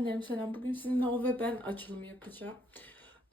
Annem selam. Bugün sizinle o ve ben açılımı yapacağım.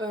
Ee,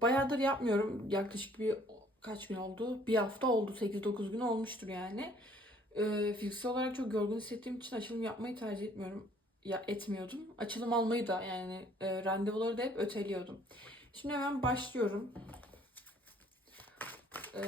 bayağıdır yapmıyorum. Yaklaşık bir kaç gün oldu? Bir hafta oldu. 8-9 gün olmuştur yani. Ee, fiziksel olarak çok yorgun hissettiğim için açılım yapmayı tercih etmiyorum. Ya etmiyordum. Açılım almayı da yani e, randevuları da hep öteliyordum. Şimdi hemen başlıyorum. Ee,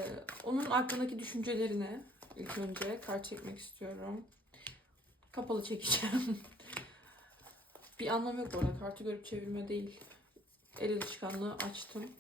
onun aklındaki düşüncelerini ilk önce kart çekmek istiyorum. Kapalı çekeceğim. Bir anlamı yok orada. Kartı görüp çevirme değil. El alışkanlığı açtım.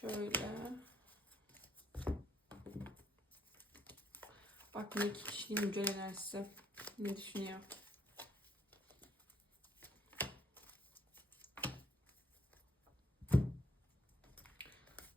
Şöyle. Bak ne kişinin güncel enerjisi. Ne düşünüyor?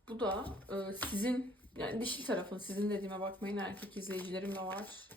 Bu da e, sizin yani dişil tarafın sizin dediğime bakmayın erkek izleyicilerim de var.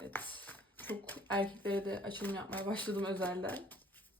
Evet. Çok erkeklere de açılım yapmaya başladım özelden.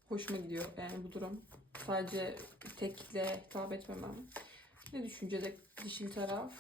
Hoşuma gidiyor yani bu durum. Sadece tek kitleye hitap etmemem. Ne düşüncede dişil taraf?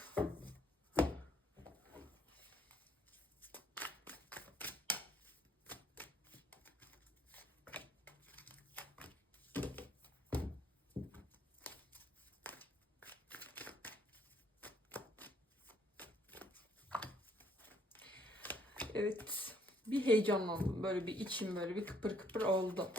Evet. Bir heyecanlandım. Böyle bir içim böyle bir kıpır kıpır oldu.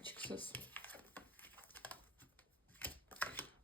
Açıkçası.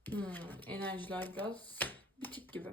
Hmm, enerjiler biraz bitik gibi.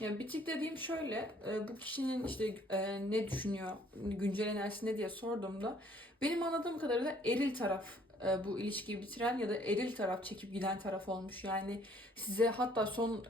Yani bitik dediğim şöyle, e, bu kişinin işte e, ne düşünüyor, güncel enerjisi ne diye sorduğumda benim anladığım kadarıyla eril taraf e, bu ilişkiyi bitiren ya da eril taraf çekip giden taraf olmuş. Yani size hatta son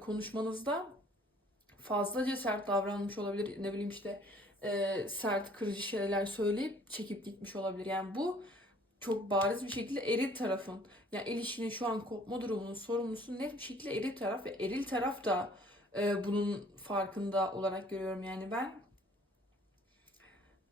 konuşmanızda fazlaca sert davranmış olabilir. Ne bileyim işte e, sert kırıcı şeyler söyleyip çekip gitmiş olabilir. Yani bu çok bariz bir şekilde eril tarafın yani ilişkinin şu an kopma durumunun sorumlusu net bir şekilde eril taraf ve eril taraf da e, bunun farkında olarak görüyorum yani ben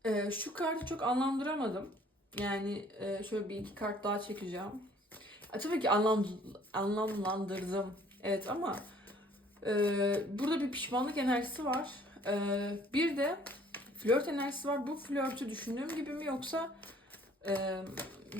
e, şu kartı çok anlamlandıramadım. Yani e, şöyle bir iki kart daha çekeceğim. E, tabii ki anlam anlamlandırdım. Evet ama e, burada bir pişmanlık enerjisi var. E, bir de flört enerjisi var. Bu flörtü düşündüğüm gibi mi yoksa e,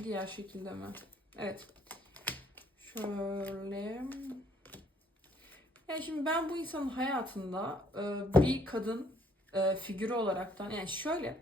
diğer şekilde mi? Evet. Şöyle. Yani şimdi ben bu insanın hayatında e, bir kadın e, figürü olaraktan yani şöyle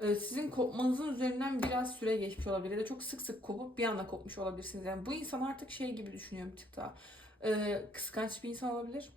e, sizin kopmanızın üzerinden biraz süre geçmiş olabilir ya da çok sık sık kopup bir anda kopmuş olabilirsiniz. Yani bu insan artık şey gibi düşünüyor bir tık daha. E, kıskanç bir insan olabilir.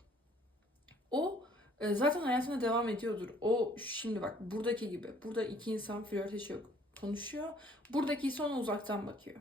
O e, zaten hayatına devam ediyordur. O şimdi bak buradaki gibi. Burada iki insan flörtleşiyor, konuşuyor. Buradaki ise ona uzaktan bakıyor.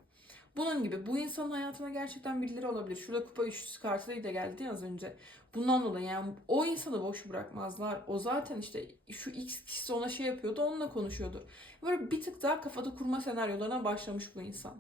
Bunun gibi bu insanın hayatına gerçekten birileri olabilir. Şurada kupa üçlüsü kartı da geldi az önce. Bundan dolayı yani o insanı boş bırakmazlar. O zaten işte şu X kişisi ona şey yapıyordu onunla konuşuyordur. Böyle bir tık daha kafada kurma senaryolarına başlamış bu insan.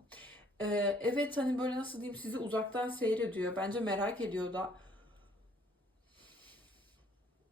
Ee, evet hani böyle nasıl diyeyim sizi uzaktan seyrediyor. Bence merak ediyor da.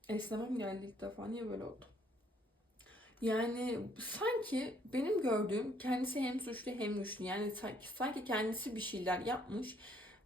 Esnemem geldi ilk defa. Niye böyle oldu? Yani sanki benim gördüğüm kendisi hem suçlu hem güçlü. Yani sanki, sanki kendisi bir şeyler yapmış.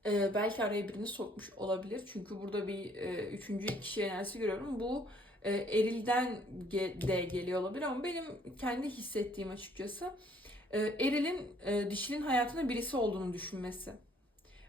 Ee, belki araya birini sokmuş olabilir. Çünkü burada bir e, üçüncü kişi enerjisi görüyorum. Bu e, erilden ge- de geliyor olabilir ama benim kendi hissettiğim açıkçası e, erilin e, dişinin hayatında birisi olduğunu düşünmesi.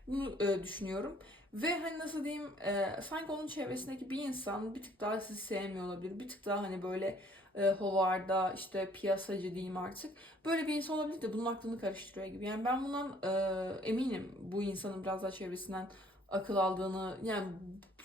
Bunu e, düşünüyorum. Ve hani nasıl diyeyim e, sanki onun çevresindeki bir insan bir tık daha sizi sevmiyor olabilir. Bir tık daha hani böyle e, hovarda işte piyasacı diyeyim artık. Böyle bir insan olabilir de bunun aklını karıştırıyor gibi. Yani ben bundan e, eminim bu insanın biraz daha çevresinden akıl aldığını. Yani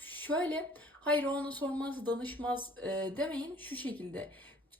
şöyle hayır ona sormaz danışmaz e, demeyin şu şekilde.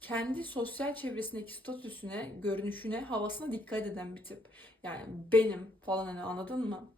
Kendi sosyal çevresindeki statüsüne, görünüşüne, havasına dikkat eden bir tip. Yani benim falan hani anladın mı?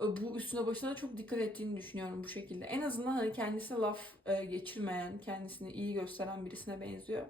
Bu üstüne başına çok dikkat ettiğini düşünüyorum bu şekilde. En azından hani kendisine laf e, geçirmeyen, kendisini iyi gösteren birisine benziyor.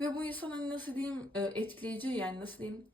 Ve bu insanın nasıl diyeyim e, etkileyici yani nasıl diyeyim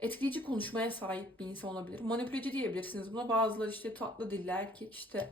etkileyici konuşmaya sahip bir insan olabilir. Manipüleci diyebilirsiniz buna. Bazıları işte tatlı dilli erkek işte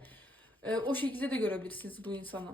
e, o şekilde de görebilirsiniz bu insanı.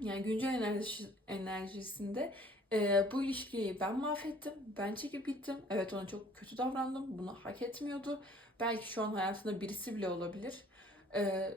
Yani güncel enerji, enerjisinde e, bu ilişkiyi ben mahvettim, ben çekip gittim. Evet ona çok kötü davrandım, bunu hak etmiyordu. Belki şu an hayatında birisi bile olabilir. Ee,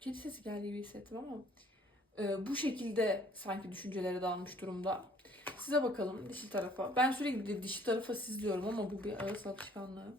kedi sesi geldiği gibi hissettim ama e, bu şekilde sanki düşüncelere dalmış durumda. Size bakalım dişil tarafa. Ben sürekli de dişil tarafa siz diyorum ama bu bir ağız alışkanlığı.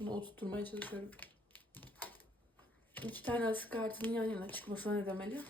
Bunu oturtmaya çalışıyorum. İki tane asil kartının yan yana çıkmasına ne demeli?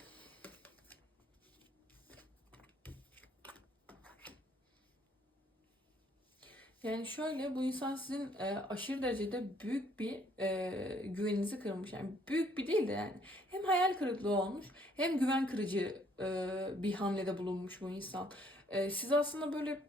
Yani şöyle bu insan sizin e, aşırı derecede büyük bir e, güveninizi kırmış. Yani büyük bir değil de yani hem hayal kırıklığı olmuş hem güven kırıcı e, bir hamlede bulunmuş bu insan. E, siz aslında böyle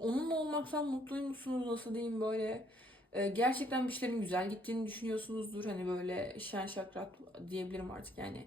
onunla olmaktan mutluymuşsunuz nasıl diyeyim böyle e, gerçekten bir şeylerin güzel gittiğini düşünüyorsunuzdur. Hani böyle şen şakrat diyebilirim artık yani.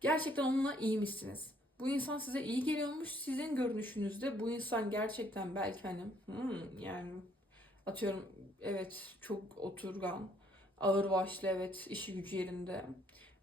Gerçekten onunla iyiymişsiniz. Bu insan size iyi geliyormuş. Sizin görünüşünüzde bu insan gerçekten belki hani hmm, yani atıyorum evet çok oturgan, ağır başlı evet işi gücü yerinde.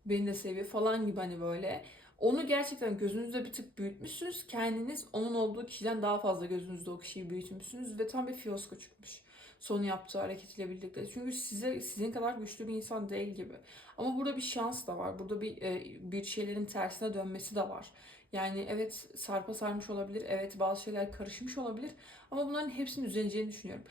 Beni de seviyor falan gibi hani böyle. Onu gerçekten gözünüzde bir tık büyütmüşsünüz. Kendiniz onun olduğu kişiden daha fazla gözünüzde o kişiyi büyütmüşsünüz ve tam bir fiyosko çıkmış. Son yaptığı hareketiyle birlikte. Çünkü size sizin kadar güçlü bir insan değil gibi. Ama burada bir şans da var. Burada bir e, bir şeylerin tersine dönmesi de var. Yani evet sarpa sarmış olabilir. Evet bazı şeyler karışmış olabilir. Ama bunların hepsinin düzeleceğini düşünüyorum.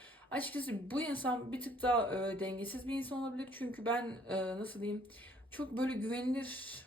Açıkçası bu insan bir tık daha e, dengesiz bir insan olabilir. Çünkü ben e, nasıl diyeyim çok böyle güvenilir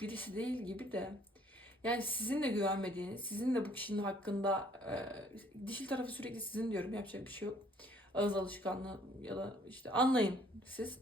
birisi değil gibi de. Yani sizin de güvenmediğiniz, sizin de bu kişinin hakkında e, dişil tarafı sürekli sizin diyorum yapacak bir şey yok. Ağız alışkanlığı ya da işte anlayın siz.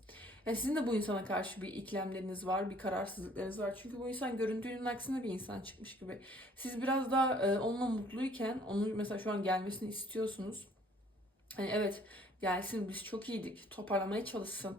Yani sizin de bu insana karşı bir iklemleriniz var, bir kararsızlıklarınız var. Çünkü bu insan görüntünün aksine bir insan çıkmış gibi. Siz biraz daha e, onunla mutluyken, onun mesela şu an gelmesini istiyorsunuz. Hani evet gelsin biz çok iyiydik, toparlamaya çalışsın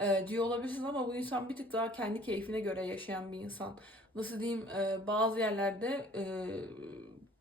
e, diyor olabilirsiniz ama bu insan bir tık daha kendi keyfine göre yaşayan bir insan. Nasıl diyeyim e, bazı yerlerde e,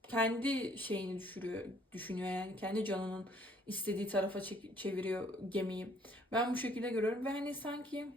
kendi şeyini düşürüyor, düşünüyor yani kendi canının istediği tarafa çeviriyor gemiyi. Ben bu şekilde görüyorum ve hani sanki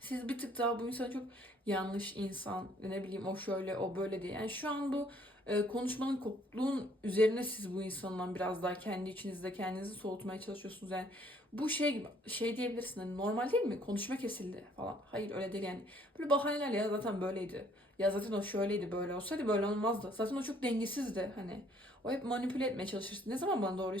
siz bir tık daha bu insan çok yanlış insan ne bileyim o şöyle o böyle diye. Yani şu an bu e, konuşmanın kopluğun üzerine siz bu insandan biraz daha kendi içinizde kendinizi soğutmaya çalışıyorsunuz. Yani bu şey şey diyebilirsin hani normal değil mi? Konuşma kesildi falan. Hayır öyle değil yani. Böyle bahaneler ya zaten böyleydi. Ya zaten o şöyleydi böyle olsaydı böyle olmazdı. Zaten o çok dengesizdi hani. O hep manipüle etmeye çalışır. Ne zaman bana doğruyu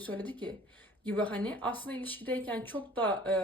söyledi ki? Gibi hani aslında ilişkideyken çok da e,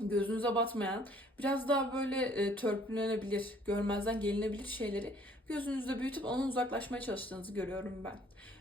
gözünüze batmayan, biraz daha böyle e, törpülenebilir, görmezden gelinebilir şeyleri gözünüzde büyütüp onun uzaklaşmaya çalıştığınızı görüyorum ben.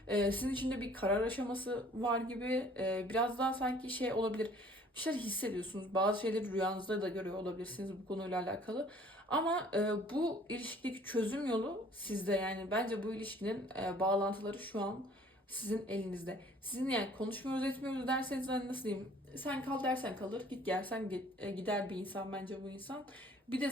E, sizin içinde bir karar aşaması var gibi e, biraz daha sanki şey olabilir. Bir şeyler hissediyorsunuz. Bazı şeyleri rüyanızda da görüyor olabilirsiniz bu konuyla alakalı. Ama e, bu ilişkideki çözüm yolu sizde yani bence bu ilişkinin e, bağlantıları şu an sizin elinizde. Sizin yani konuşmuyoruz etmiyoruz derseniz hani nasıl diyeyim sen kal dersen kalır git gelsen e, gider bir insan bence bu insan. Bir de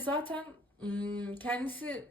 zaten kendisi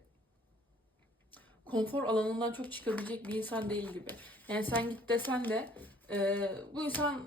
konfor alanından çok çıkabilecek bir insan değil gibi. Yani sen git desen de e, bu insan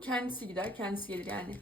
kendisi gider kendisi gelir yani.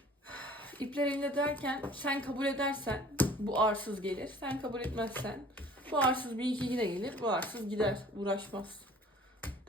İpler elinde derken sen kabul edersen bu arsız gelir. Sen kabul etmezsen bu arsız bir iki yine gelir. Bu arsız gider. Uğraşmaz.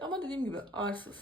Ama dediğim gibi arsız.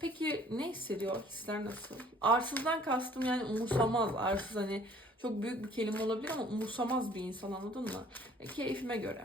Peki ne hissediyor? Hisler nasıl? Arsızdan kastım yani umursamaz. Arsız hani çok büyük bir kelime olabilir ama umursamaz bir insan anladın mı? E, keyfime göre.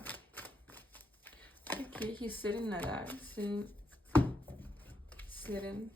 Peki hislerin neler? Senin hislerin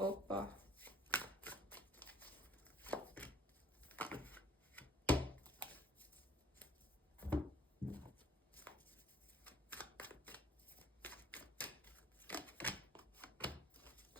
Hoppa.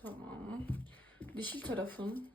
Tamam. Dişil tarafın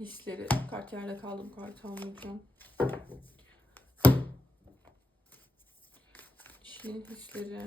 hisleri. Kart yerde kaldım. Kart almayacağım. Dişilin hisleri.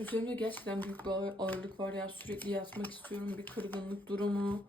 Üzerimde gerçekten büyük bir ağırlık var ya. Sürekli yatmak istiyorum. Bir kırgınlık durumu.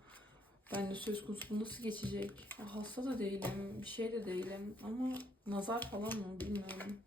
Ben de söz konusu bu nasıl geçecek? Ya hasta da değilim. Bir şey de değilim. Ama nazar falan mı bilmiyorum.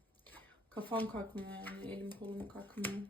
Kafam kalkmıyor yani. Elim kolum kalkmıyor.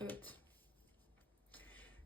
Evet.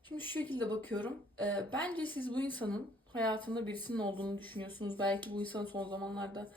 Şimdi şu şekilde bakıyorum. Ee, bence siz bu insanın hayatında birisinin olduğunu düşünüyorsunuz. Belki bu insan son zamanlarda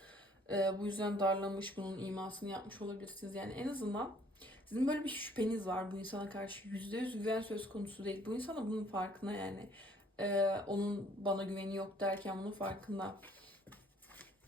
e, bu yüzden darlamış, bunun imasını yapmış olabilirsiniz. Yani en azından sizin böyle bir şüpheniz var bu insana karşı. Yüzde yüz güven söz konusu değil. Bu insan da bunun farkında yani. Ee, onun bana güveni yok derken bunun farkında.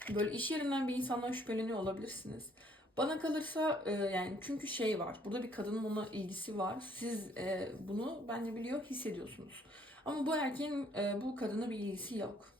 Böyle iş yerinden bir insandan şüpheleniyor olabilirsiniz. Bana kalırsa e, yani çünkü şey var. Burada bir kadının ona ilgisi var. Siz e, bunu bence biliyor, hissediyorsunuz. Ama bu erkeğin e, bu kadına bir ilgisi yok.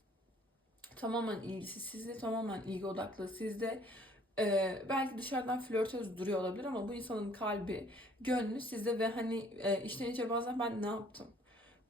Tamamen ilgisi sizde, tamamen ilgi odaklı sizde. E, belki dışarıdan flörtöz duruyor olabilir ama bu insanın kalbi, gönlü sizde ve hani e, içten içe bazen ben ne yaptım?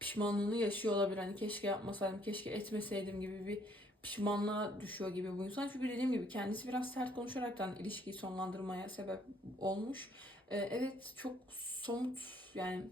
Pişmanlığını yaşıyor olabilir. Hani keşke yapmasaydım, keşke etmeseydim gibi bir pişmanlığa düşüyor gibi bu insan. Çünkü dediğim gibi kendisi biraz sert konuşaraktan ilişkiyi sonlandırmaya sebep olmuş. Ee, evet çok somut yani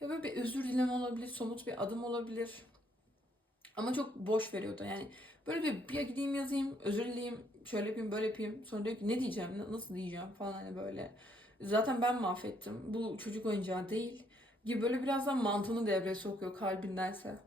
ya böyle bir özür dileme olabilir, somut bir adım olabilir. Ama çok boş veriyor da yani böyle bir bir gideyim yazayım, özür dileyeyim, şöyle yapayım, böyle yapayım. Sonra diyor ki ne diyeceğim, na- nasıl diyeceğim falan hani böyle. Zaten ben mahvettim. Bu çocuk oyuncağı değil gibi böyle birazdan mantığını devreye sokuyor kalbindense.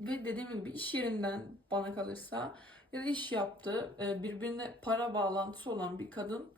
Ve dediğim gibi iş yerinden bana kalırsa ya da iş yaptığı e, birbirine para bağlantısı olan bir kadın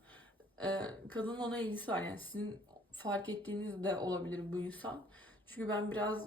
e, kadının ona ilgisi var. Yani sizin fark ettiğiniz de olabilir bu insan. Çünkü ben biraz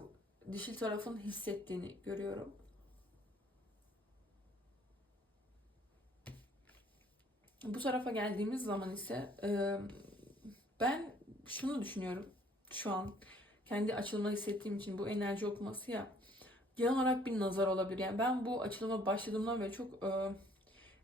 dişil tarafın hissettiğini görüyorum. Bu tarafa geldiğimiz zaman ise e, ben şunu düşünüyorum şu an kendi açılma hissettiğim için bu enerji okuması ya genel olarak bir nazar olabilir. Yani ben bu açılıma başladığımdan beri çok e,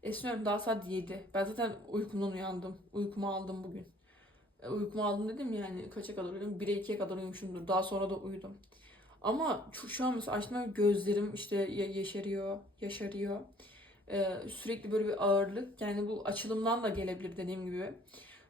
esniyorum. Daha saat 7. Ben zaten uykumdan uyandım. Uykumu aldım bugün. E, uykumu aldım dedim yani kaça kadar uyudum? 1'e 2'ye kadar uyumuşumdur. Daha sonra da uyudum. Ama şu, şu an mesela açtığımda gözlerim işte yeşeriyor, yaşarıyor. E, sürekli böyle bir ağırlık. Yani bu açılımdan da gelebilir dediğim gibi.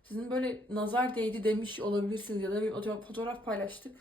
Sizin böyle nazar değdi demiş olabilirsiniz ya da bir fotoğraf paylaştık.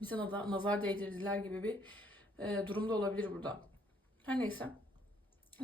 Bize nazar, nazar değdirdiler gibi bir e, durumda olabilir burada. Her neyse.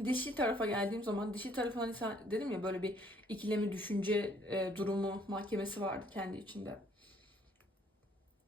Dişi tarafa geldiğim zaman dişi tarafın hani dedim ya böyle bir ikilemi düşünce e, durumu mahkemesi vardı kendi içinde.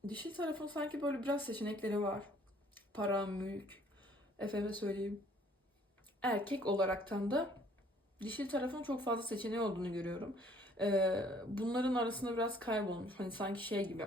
Dişi tarafın sanki böyle biraz seçenekleri var. Para, mülk, efeme söyleyeyim. Erkek olaraktan da dişil tarafın çok fazla seçeneği olduğunu görüyorum. E, bunların arasında biraz kaybolmuş. Hani sanki şey gibi.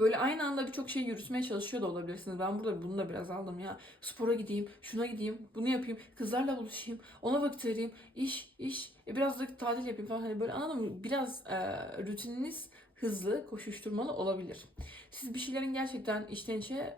Böyle aynı anda birçok şey yürütmeye çalışıyor da olabilirsiniz. Ben burada bunu da biraz aldım ya. Spora gideyim, şuna gideyim, bunu yapayım, kızlarla buluşayım, ona vakit ayırayım, iş, iş, e, biraz da tatil yapayım falan. Hani böyle anladın mı? Biraz e, rutininiz hızlı, koşuşturmalı olabilir. Siz bir şeylerin gerçekten içten içe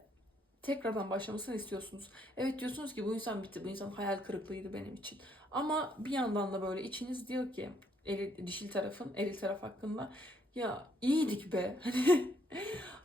tekrardan başlamasını istiyorsunuz. Evet diyorsunuz ki bu insan bitti, bu insan hayal kırıklığıydı benim için. Ama bir yandan da böyle içiniz diyor ki eril, dişil tarafın, eril taraf hakkında ya iyiydik be.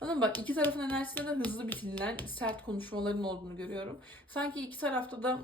Hani? Bak iki tarafın enerjisinde de hızlı bitirilen sert konuşmaların olduğunu görüyorum. Sanki iki tarafta da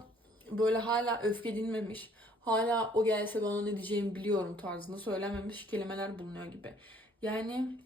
böyle hala öfke dinmemiş, hala o gelse bana ne diyeceğimi biliyorum tarzında söylenmemiş kelimeler bulunuyor gibi. Yani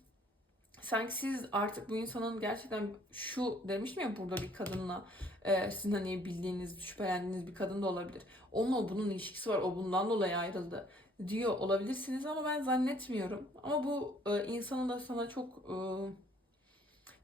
sanki siz artık bu insanın gerçekten şu demiştim ya burada bir kadınla e, sizin hani bildiğiniz, şüphelendiğiniz bir kadın da olabilir. Onunla bunun ilişkisi var, o bundan dolayı ayrıldı diyor olabilirsiniz ama ben zannetmiyorum. Ama bu e, insanın da sana çok e,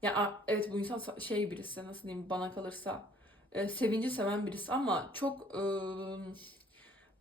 ya evet bu insan sa- şey birisi nasıl diyeyim bana kalırsa e, sevinci seven birisi ama çok e,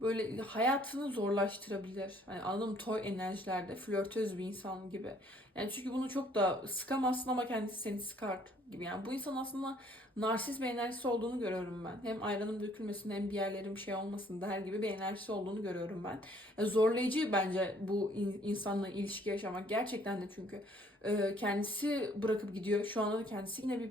böyle hayatını zorlaştırabilir. Hani anladın mı? Toy enerjilerde flörtöz bir insan gibi. Yani çünkü bunu çok da sıkamazsın ama kendisi seni sıkar gibi. Yani bu insan aslında narsist bir enerjisi olduğunu görüyorum ben. Hem ayranım dökülmesin hem bir yerlerim şey olmasın der gibi bir enerjisi olduğunu görüyorum ben. Yani zorlayıcı bence bu in- insanla ilişki yaşamak. Gerçekten de çünkü e, kendisi bırakıp gidiyor. Şu anda da kendisi yine bir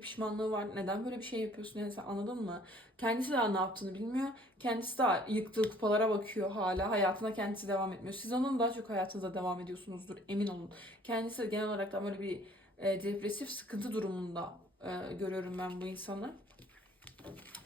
pişmanlığı var. Neden böyle bir şey yapıyorsun? Yani sen anladın mı? Kendisi daha ne yaptığını bilmiyor. Kendisi daha yıktığı kupalara bakıyor hala. Hayatına kendisi devam etmiyor. Siz onun daha çok hayatınıza devam ediyorsunuzdur. Emin olun. Kendisi genel olarak da böyle bir e, depresif sıkıntı durumunda e, görüyorum ben bu insanı.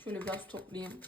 Şöyle biraz toplayayım.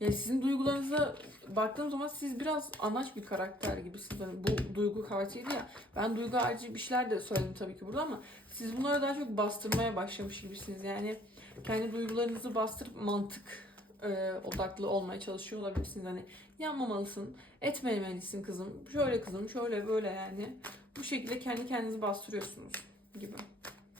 Yani sizin duygularınıza baktığım zaman siz biraz anaç bir karakter gibisiniz. Hani bu duygu kartıydı ya. Ben duygu harici bir şeyler de söyledim tabii ki burada ama siz bunları daha çok bastırmaya başlamış gibisiniz. Yani kendi duygularınızı bastırıp mantık e, odaklı olmaya çalışıyor olabilirsiniz. Hani yanmamalısın, etmemelisin kızım, şöyle kızım, şöyle böyle yani. Bu şekilde kendi kendinizi bastırıyorsunuz gibi.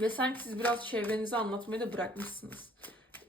Ve sanki siz biraz çevrenize anlatmayı da bırakmışsınız.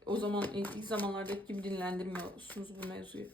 O zaman ilk zamanlardaki gibi dinlendirmiyorsunuz bu mevzuyu.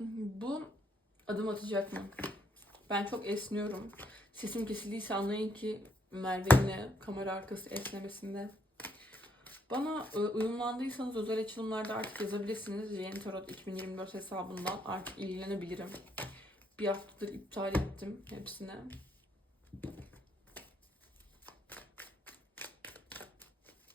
Bu adım atacak mı? Ben çok esniyorum. Sesim kesildiyse anlayın ki Merve'nin kamera arkası esnemesinde. Bana e, uyumlandıysanız özel açılımlarda artık yazabilirsiniz. Yeni Tarot 2024 hesabından artık ilgilenebilirim. Bir haftadır iptal ettim hepsine.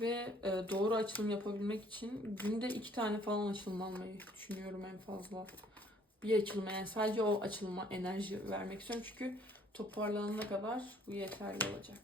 Ve e, doğru açılım yapabilmek için günde iki tane falan açılım almayı düşünüyorum en fazla. Bir açılıma yani sadece o açılıma enerji vermek istiyorum. Çünkü toparlanana kadar bu yeterli olacak.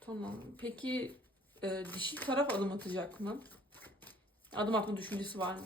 Tamam. Peki e, dişil taraf adım atacak mı? Adım atma düşüncesi var mı?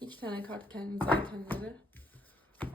İki tane kart kendim zatenleri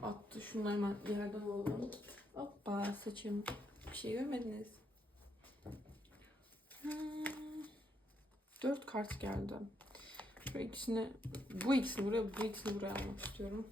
attı. Şunları hemen yerden alalım. Hoppa saçım. Bir şey görmediniz. Hmm. Dört kart geldi. Şu ikisini, bu ikisini buraya, bu ikisini buraya almak istiyorum.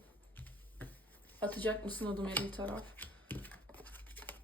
Atacak mısın adım eril taraf?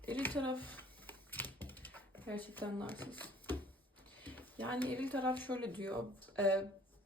Eril taraf gerçekten narsist. Yani eril taraf şöyle diyor. E,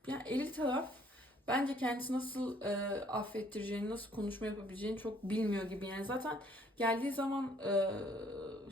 yani eril taraf bence kendisi nasıl e, affettireceğini, nasıl konuşma yapabileceğini çok bilmiyor gibi. Yani zaten geldiği zaman e,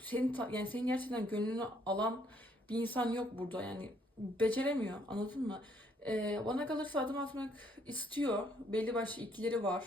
senin yani senin gerçekten gönlünü alan bir insan yok burada. Yani beceremiyor. Anladın mı? E, bana kalırsa adım atmak istiyor. Belli başlı ikileri var.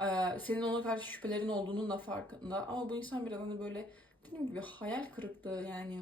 E, senin ona karşı şüphelerin olduğunun da farkında. Ama bu insan biraz hani böyle dediğim gibi hayal kırıklığı yani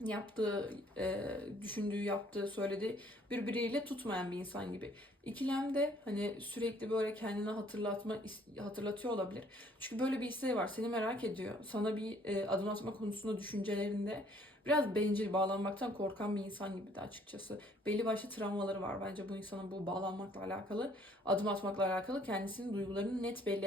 yaptığı, e, düşündüğü, yaptığı, söylediği birbiriyle tutmayan bir insan gibi. İkilemde hani sürekli böyle kendine hatırlatma hatırlatıyor olabilir. Çünkü böyle bir isteği var. Seni merak ediyor. Sana bir e, adım atma konusunda düşüncelerinde biraz bencil bağlanmaktan korkan bir insan gibi de açıkçası. Belli başlı travmaları var bence bu insanın bu bağlanmakla alakalı, adım atmakla alakalı, kendisinin duygularını net belli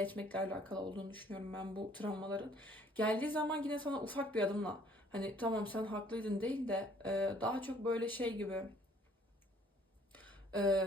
etmekle alakalı olduğunu düşünüyorum ben bu travmaların. Geldiği zaman yine sana ufak bir adımla Hani tamam sen haklıydın değil de e, daha çok böyle şey gibi e,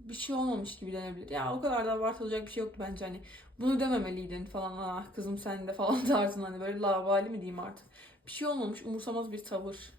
bir şey olmamış gibi denebilir. Ya o kadar da abartılacak bir şey yoktu bence hani bunu dememeliydin falan ah kızım sen de falan tarzında hani böyle lavali mi diyeyim artık. Bir şey olmamış umursamaz bir tavır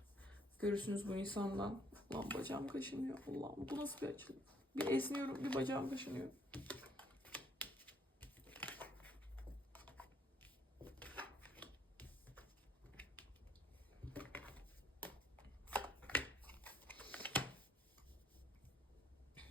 görürsünüz bu insandan. Ulan bacağım kaşınıyor. Allah'ım bu nasıl bir açılım? Bir esniyorum bir bacağım kaşınıyor.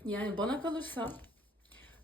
Yani bana kalırsa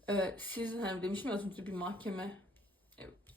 e, siz hani demiştim ya az önce bir mahkeme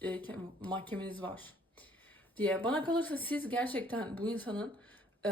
e, e, mahkemeniz var diye. Bana kalırsa siz gerçekten bu insanın e,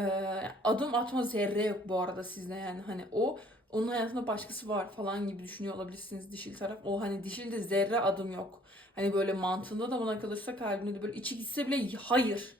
adım atma zerre yok bu arada sizde yani hani o onun hayatında başkası var falan gibi düşünüyor olabilirsiniz dişil taraf. O hani dişilde zerre adım yok. Hani böyle mantığında da bana kalırsa kalbinde de böyle içi gitse bile hayır.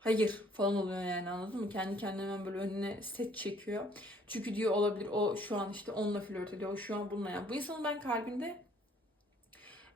Hayır falan oluyor yani anladın mı? Kendi kendine hemen böyle önüne set çekiyor. Çünkü diyor olabilir o şu an işte onunla flört ediyor. O şu an bununla yani. Bu insanın ben kalbinde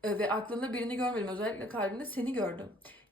e, ve aklında birini görmedim. Özellikle kalbinde seni gördüm.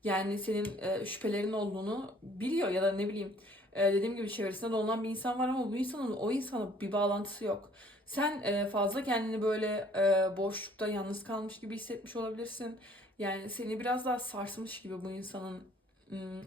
Yani senin e, şüphelerin olduğunu biliyor ya da ne bileyim e, dediğim gibi çevresinde dolanan bir insan var ama bu insanın o insana bir bağlantısı yok. Sen e, fazla kendini böyle e, boşlukta yalnız kalmış gibi hissetmiş olabilirsin. Yani seni biraz daha sarsmış gibi bu insanın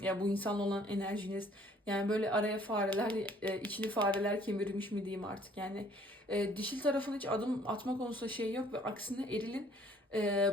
ya bu insanla olan enerjiniz. Yani böyle araya fareler, e, içini fareler kemirmiş mi diyeyim artık. Yani e, dişil tarafın hiç adım atma konusunda şey yok ve aksine erilin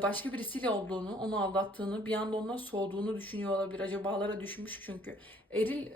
başka birisiyle olduğunu, onu aldattığını, bir anda ondan soğuduğunu düşünüyor olabilir. Acabalara düşmüş çünkü. Eril,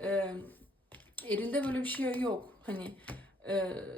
erilde böyle bir şey yok. Hani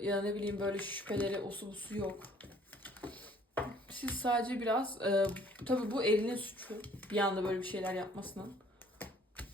ya ne bileyim böyle şüpheleri, osu busu yok. Siz sadece biraz, e, tabii bu erilin suçu. Bir anda böyle bir şeyler yapmasının.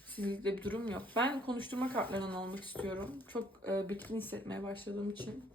Sizlikte bir durum yok. Ben konuşturma kartlarından almak istiyorum. Çok e, bitkin hissetmeye başladığım için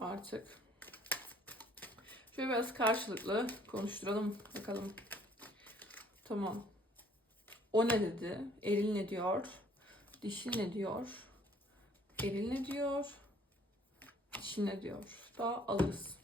artık. Şöyle biraz karşılıklı konuşturalım bakalım. Tamam. O ne dedi? Eril ne diyor? Dişi ne diyor? Eril ne diyor? Dişi ne diyor? Daha alırız.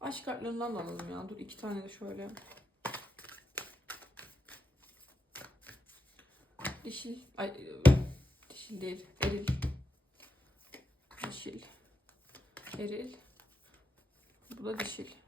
Aşk kartlarından da alalım ya. Dur iki tane de şöyle. Dişil. Ay, dişil değil. Eril. Dişil. Eril. Bu da dişil.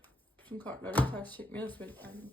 Bütün kartları ters çekmeye edip verdim.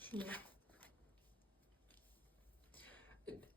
Şunu.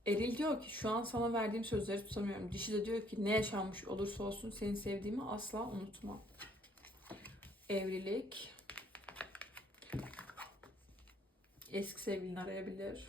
Eril diyor ki şu an sana verdiğim sözleri tutamıyorum. Dişi de diyor ki ne yaşanmış olursa olsun seni sevdiğimi asla unutma. Evlilik. Eski sevgilini arayabilir.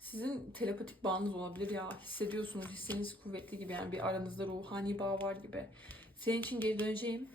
Sizin telepatik bağınız olabilir ya. Hissediyorsunuz. Hissiniz kuvvetli gibi. Yani bir aranızda ruhani bağ var gibi. Senin için geri döneceğim.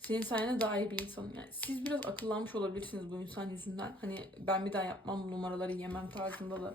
Senin sayende daha iyi bir insanım. Yani siz biraz akıllanmış olabilirsiniz bu insan yüzünden. Hani ben bir daha yapmam numaraları yemem tarzında da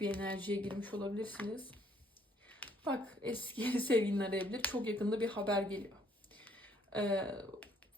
bir enerjiye girmiş olabilirsiniz. Bak eski sevgilini arayabilir. Çok yakında bir haber geliyor. Ee,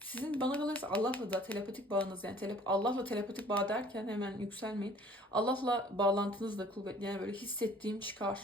sizin bana kalırsa Allah'la da telepatik bağınız yani telep Allah'la telepatik bağ derken hemen yükselmeyin. Allah'la bağlantınız da kuvvetli. Yani böyle hissettiğim çıkar.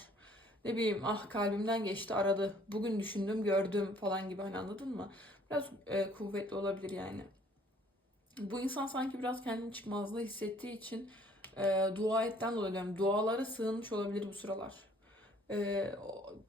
Ne bileyim ah kalbimden geçti aradı. Bugün düşündüm gördüm falan gibi hani anladın mı? Biraz e, kuvvetli olabilir yani. Bu insan sanki biraz kendini çıkmazlığı hissettiği için e, dua etten dolayı diyorum. Dualara sığınmış olabilir bu sıralar. E,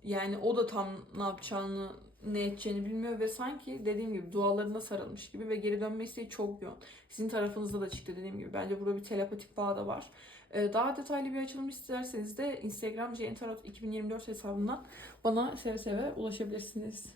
yani o da tam ne yapacağını, ne edeceğini bilmiyor ve sanki dediğim gibi dualarına sarılmış gibi ve geri dönme isteği çok yoğun. Sizin tarafınızda da çıktı dediğim gibi. Bence burada bir telepatik bağ da var. E, daha detaylı bir açılım isterseniz de Instagram Jane Tarot 2024 hesabından bana seve seve ulaşabilirsiniz.